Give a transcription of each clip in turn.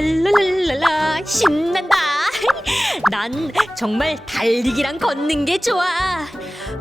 랄랄랄랄라 신난다. 난 정말 달리기랑 걷는 게 좋아.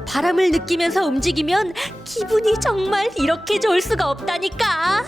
바람을 느끼면서 움직이면 기분이 정말 이렇게 좋을 수가 없다니까.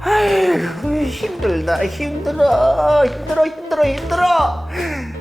아이고 힘들다 힘들어 힘들어 힘들어 힘들어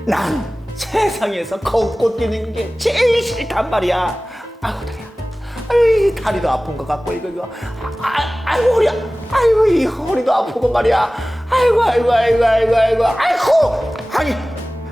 난 세상에서 걷고 뛰는 게 제일 싫단 말이야 아이고 다리야 아이 다리도 아픈 것 같고 이거 이거 아, 아이고 허리야 아이고 이 허리도 아프고 말이야 아이고 아이고 아이고 아이고 아이고 아이고 아니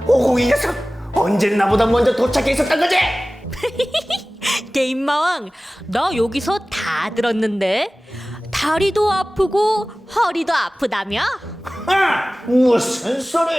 오공이 녀석 언제 나보다 먼저 도착해 있었던 거지? 게임마왕, 나 여기서 다 들었는데 다리도 아프고 허리도 아프다며? 아, 무슨 소리?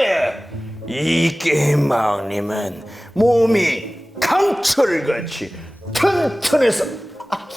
이 게임 마왕님은 몸이 강철같이 튼튼해서 아,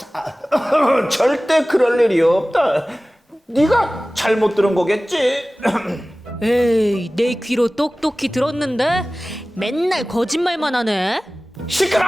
아, 절대 그럴 일이 없다. 네가 잘못 들은 거겠지? 에이, 내 귀로 똑똑히 들었는데 맨날 거짓말만 하네. 시끄러!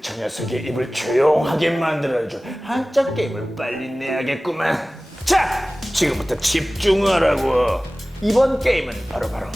저 녀석의 입을 조용하게 만들어줄 한자 게임을 빨리 내야겠구만. 자, 지금부터 집중하라고. 이번 게임은 바로바로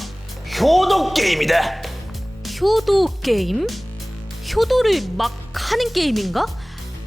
효도 게임이다. 효도 게임? 효도를 막 하는 게임인가?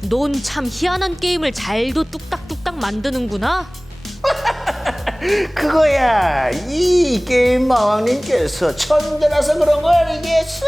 넌 참 희한한 게임을 잘도 뚝딱뚝딱 만드는구나. 그거야 이 게임 마왕님께서 천재라서 그런 거 아니겠어?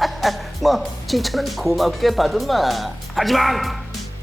뭐 칭찬은 고맙게 받으마 하지만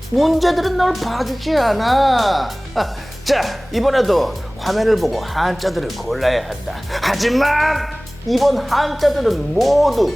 문제들은 널 봐주지 않아 자 이번에도 화면을 보고 한자들을 골라야 한다 하지만 이번 한자들은 모두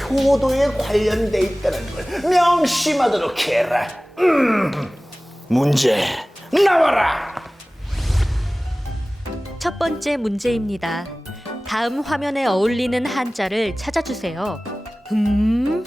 효도에 관련돼 있다는 걸 명심하도록 해라 음, 문제 나와라 첫 번째 문제입니다. 다음 화면에 어울리는 한자를 찾아주세요. 음,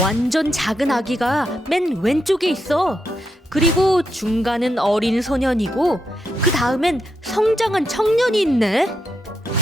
완전 작은 아기가 맨 왼쪽에 있어. 그리고 중간은 어린 소년이고, 그 다음엔 성장한 청년이 있네.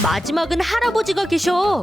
마지막은 할아버지가 계셔.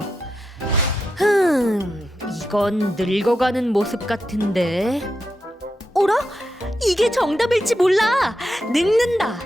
흠, 이건 늙어가는 모습 같은데. 어라? 이게 정답일지 몰라. 늙는다.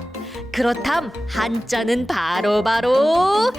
그렇담 한자는 바로 바로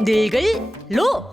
늙을 로.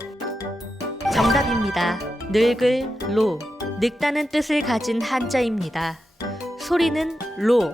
정답입니다. 늙을 로. 늙다는 뜻을 가진 한자입니다. 소리는 로.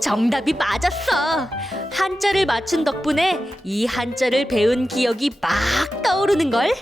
정답이 맞았어. 한자를 맞춘 덕분에 이 한자를 배운 기억이 막 떠오르는 걸.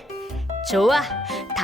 좋아.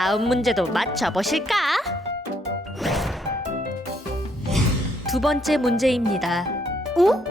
다음 문제도 맞춰 보실까? 두 번째 문제입니다. 어?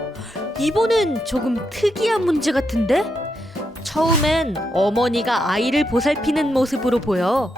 이번엔 조금 특이한 문제 같은데? 처음엔 어머니가 아이를 보살피는 모습으로 보여.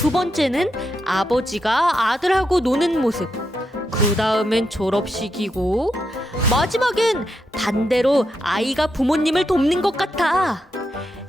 두 번째는 아버지가 아들하고 노는 모습. 그 다음엔 졸업식이고, 마지막엔 반대로 아이가 부모님을 돕는 것 같아.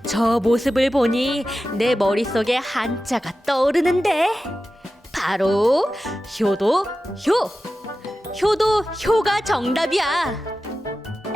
저 모습을 보니 내 머릿속에 한자가 떠오르는데. 바로 효도 효. 효도 효가 정답이야.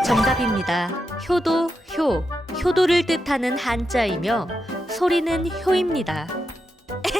정답입니다. 효도 효. 효도를 뜻하는 한자이며 소리는 효입니다.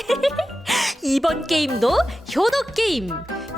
이번 게임도 효도 게임.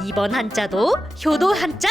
이번 한자도 효도 한자.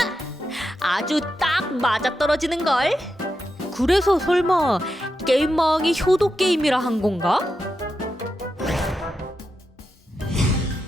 아주 딱 맞아 떨어지는 걸. 그래서 설마 게임망이 효도 게임이라 한 건가?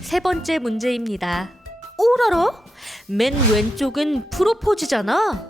세 번째 문제입니다. 오라라? 맨 왼쪽은 프로포즈잖아.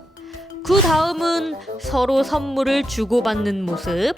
그 다음은 서로 선물을 주고받는 모습.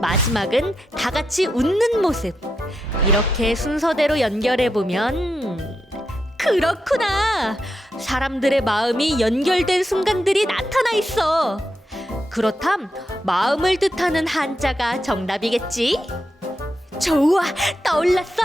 마지막은 다 같이 웃는 모습. 이렇게 순서대로 연결해 보면 그렇구나. 사람들의 마음이 연결된 순간들이 나타나 있어. 그렇담 마음을 뜻하는 한자가 정답이겠지? 좋아, 떠올랐어.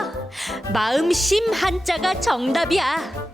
마음심 한자가 정답이야.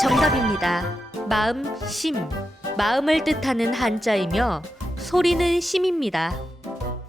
정답입니다. 마음심. 마음을 뜻하는 한자이며 소리는 심입니다.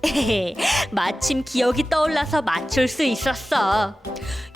마침 기억이 떠올라서 맞출 수 있었어.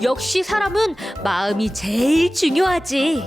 역시 사람은 마음이 제일 중요하지.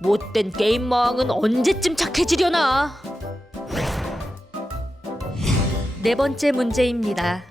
못된 게임 마왕은 언제쯤 착해지려나? 네 번째 문제입니다.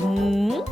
음?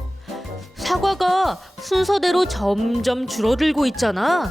사과가 순서대로 점점 줄어들고 있잖아.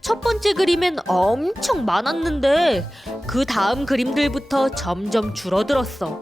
첫 번째 그림엔 엄청 많았는데 그 다음 그림들부터 점점 줄어들었어.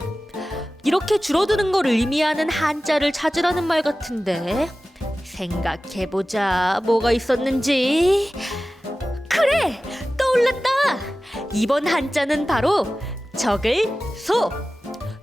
이렇게 줄어드는 걸 의미하는 한자를 찾으라는 말 같은데 생각해보자 뭐가 있었는지 그래 떠올랐다 이번 한자는 바로 적을 소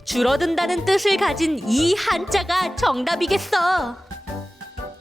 줄어든다는 뜻을 가진 이 한자가 정답이겠어.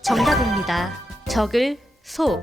정답입니다. 적을 소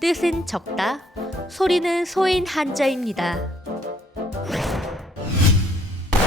뜻은 적다. 소리는 소인 한자입니다.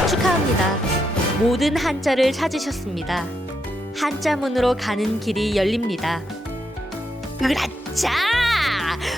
축하합니다. 모든 한자를 찾으셨습니다. 한자문으로 가는 길이 열립니다. 으라짜!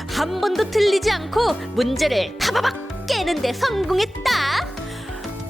한 번도 틀리지 않고 문제를 타바박 깨는데 성공했다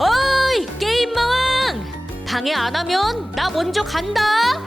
어이 게임망왕! 방해 안 하면 나 먼저 간다!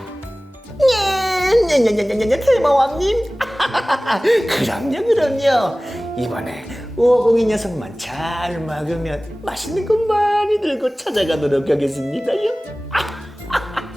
냐냐냐냐냐 대마왕님. 그럼요 그럼요. 이번에 오공이 녀석만 잘 막으면 맛있는 거 많이 들고 찾아가도록 하겠습니다요.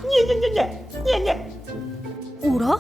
냐냐냐냐 냐냐 오라?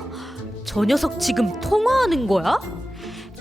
저 녀석 지금 통화하는 거야?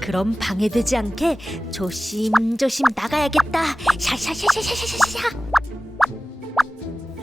그럼 방해되지 않게 조심조심 나가야겠다. 샤샤샤샤샤샤샤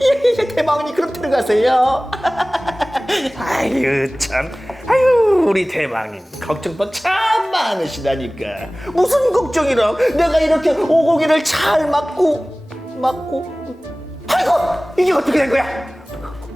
예, 대마왕님 그럼 들어가세요. 아유 참. 아유 우리 대마왕님. 걱정도 참 많으시다니까. 무슨 걱정이라 내가 이렇게 오공이를 잘 막고 막고. 아이고 이게 어떻게 된 거야?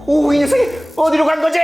오공이 녀석이 어디로 간 거지?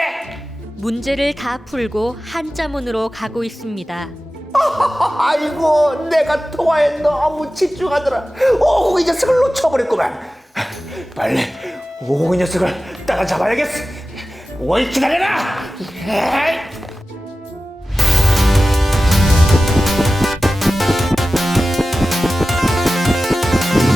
문제를 다 풀고 한자문으로 가고 있습니다 아이고 내가 통화에 너무 집중하느라. 오공이 녀석을 놓쳐버렸구만. 빨리 오공이 녀석을 따라잡아야겠어. 오이 기다려라! 에이.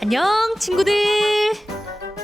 안녕 친구들.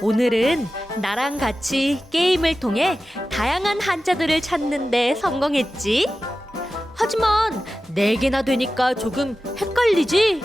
오늘은 나랑 같이 게임을 통해 다양한 한자들을 찾는데 성공했지. 하지만 네 개나 되니까 조금 헷갈리지?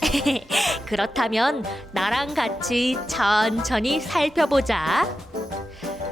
그렇다면 나랑 같이 천천히 살펴보자.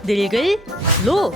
늙을 로.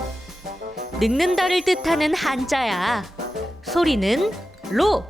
늙는다를 뜻하는 한자야. 소리는 로.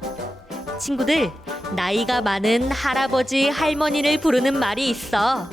친구들, 나이가 많은 할아버지, 할머니를 부르는 말이 있어.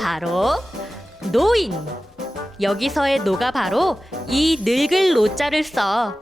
바로 노인. 여기서의 노가 바로 이 늙을 노자를 써.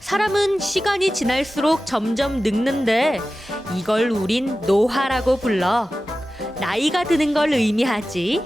사람은 시간이 지날수록 점점 늙는데 이걸 우린 노화라고 불러. 나이가 드는 걸 의미하지.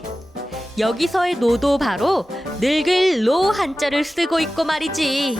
여기서의 노도 바로 늙을 노 한자를 쓰고 있고 말이지.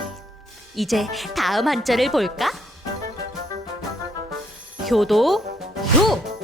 이제 다음 한자를 볼까? 효도, 효.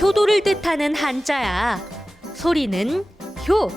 효도를 뜻하는 한자야. 소리는 효.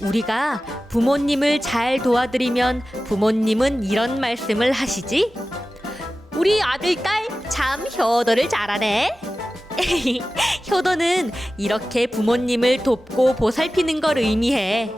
우리가 부모님을 잘 도와드리면 부모님은 이런 말씀을 하시지. 우리 아들, 딸 참 효도를 잘하네. 효도는 이렇게 부모님을 돕고 보살피는 걸 의미해.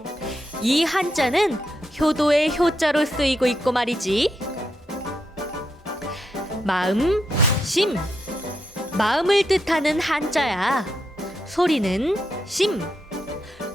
이 한자는 효도의 효자로 쓰이고 있고 말이지. 마음, 심. 마음을 뜻하는 한자야. 소리는 심.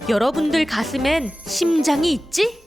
여러분들 가슴엔 심장이 있지?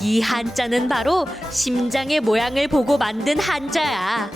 이 한자는 바로 심장의 모양을 보고 만든 한자야.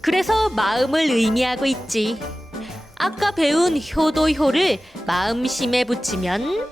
그래서 마음을 의미하고 있지. 아까 배운 효도효를 마음심에 붙이면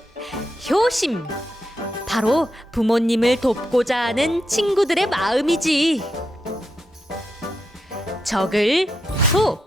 효심. 바로 부모님을 돕고자 하는 친구들의 마음이지. 적을 소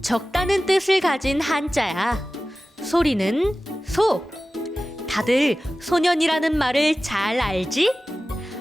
적다는 뜻을 가진 한자야 소리는 소 다들 소년이라는 말을 잘 알지?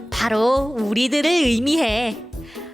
바로 우리들을 의미해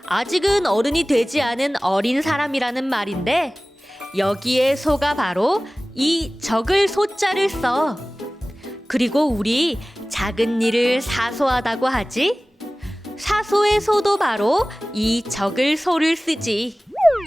아직은 어른이 되지 않은 어린 사람이라는 말인데 여기에 소가 바로 이 적을 소자를 써 그리고 우리 작은 일을 사소하다고 하지 사소의 소도 바로 이 적을 소를 쓰지.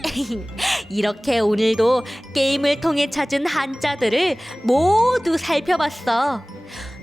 이렇게 오늘도 게임을 통해 찾은 한자들을 모두 살펴봤어.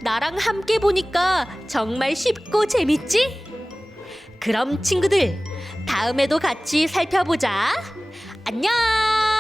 나랑 함께 보니까 정말 쉽고 재밌지? 그럼 친구들, 다음에도 같이 살펴보자. 안녕!